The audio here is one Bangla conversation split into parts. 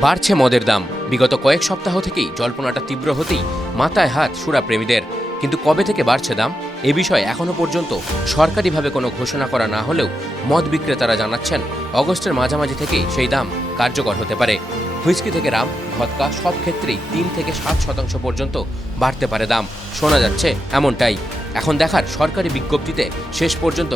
বাড়ছে মদের দাম। বিগত কয়েক সপ্তাহ থেকেই জল্পনাটা তীব্র হতেই মাথায় হাত সুরা প্রেমীদের। কিন্তু কবে থেকে বাড়ছে দাম? এ বিষয়ে এখনও পর্যন্ত সরকারিভাবে কোনো ঘোষণা করা না হলেও মদ বিক্রেতারা জানাচ্ছেন, অগস্টের মাঝামাঝি থেকেই সেই দাম কার্যকর হতে পারে। হুইস্কি থেকে রাম, ভদকা সব ক্ষেত্রেই তিন থেকে সাত শতাংশ পর্যন্ত বাড়তে পারে দাম। শোনা যাচ্ছে এমনটাই। এখন দেখার সরকারি বিজ্ঞপ্তিতে শেষ পর্যন্ত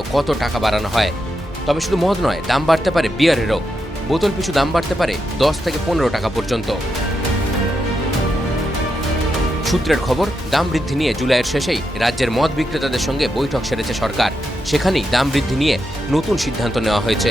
কত টাকা বাড়ানো হয়। তবে শুধু মদ নয়, দাম বাড়তে পারে বিয়ারেরও। বোতল পিছু দাম বাড়তে পারে দশ থেকে পনেরো টাকা পর্যন্ত। সূত্রের খবর, দাম বৃদ্ধি নিয়ে জুলাইয়ের শেষেই রাজ্যের মদ বিক্রেতাদের সঙ্গে বৈঠক সেরেছে সরকার। সেখানেই দাম বৃদ্ধি নিয়ে নতুন সিদ্ধান্ত নেওয়া হয়েছে।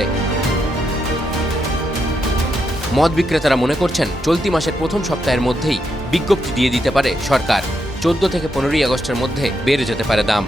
মদ বিক্রেতারা মনে করছেন, চলতি মাসের প্রথম সপ্তাহের মধ্যেই বিজ্ঞপ্তি দিয়ে দিতে পারে সরকার। চোদ্দ থেকে পনেরোই আগস্টের মধ্যে বেড়ে যেতে পারে দাম।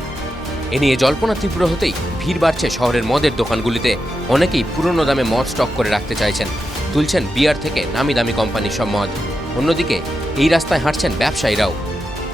এ নিয়ে জল্পনা তীব্র হতেই ভিড় বাড়ছে শহরের মদের দোকানগুলিতে। অনেকেই পুরনো দামে মদ স্টক করে রাখতে চাইছেন। তুলছেন বিয়ার থেকে নামি দামি কোম্পানির সব মদ। অন্যদিকে এই রাস্তায় হাঁটছেন ব্যবসায়ীরাও।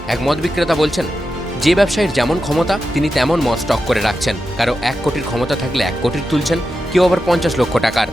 এক মদ বিক্রেতা বলছেন, যে ব্যবসায়ীর যেমন ক্ষমতা, তিনি তেমন মদ স্টক করে রাখছেন। কারও এক কোটির ক্ষমতা থাকলে এক কোটির তুলছেন, কেউ আবার পঞ্চাশ লক্ষ টাকার।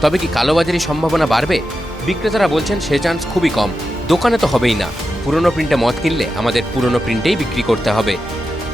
তবে কি কালোবাজারি সম্ভাবনা বাড়বে? বিক্রেতারা বলছেন, সে চান্স খুবই কম। দোকানে তো হবেই না। পুরনো প্রিন্টে মদ কিনলে আমাদের পুরনো প্রিন্টেই বিক্রি করতে হবে।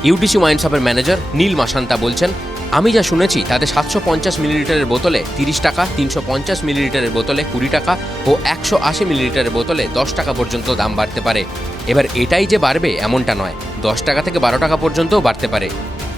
ইউটিসি ওয়াইন শপের ম্যানেজার নীল মাসান্তা বলছেন, আমি যা শুনেছি, তাতে সাতশো পঞ্চাশ মিলিলিটারের বোতলে তিরিশ টাকা, তিনশো পঞ্চাশ মিলিলিটারের বোতলে কুড়ি টাকা ও একশো আশি মিলিলিটারের বোতলে দশ টাকা পর্যন্ত দাম বাড়তে পারে। এবার এটাই যে বাড়বে, এমনটা নয়। দশ টাকা থেকে বারো টাকা পর্যন্তও বাড়তে পারে।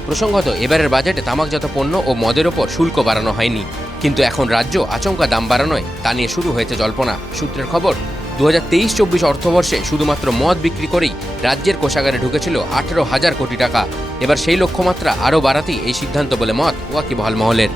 প্রসঙ্গত, এবারের বাজেটে তামাকজাত পণ্য ও মদের ওপর শুল্ক বাড়ানো হয়নি। কিন্তু এখন রাজ্য আচমকা দাম বাড়ানোয় তা নিয়ে শুরু হয়েছে জল্পনা। সূত্রের খবর দু হাজার তেইশ চব্বিশ অর্থবর্ষে শুধুমাত্র মদ বিক্রি করেই রাজ্যের কোষাগারে ঢুকেছিল আঠেরো হাজার কোটি টাকা। এবার সেই লক্ষ্যমাত্রা আরও বাড়াতেই এই সিদ্ধান্ত বলে মত ওয়াকিবহাল মহলের।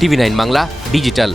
TV nine Bangla, digital.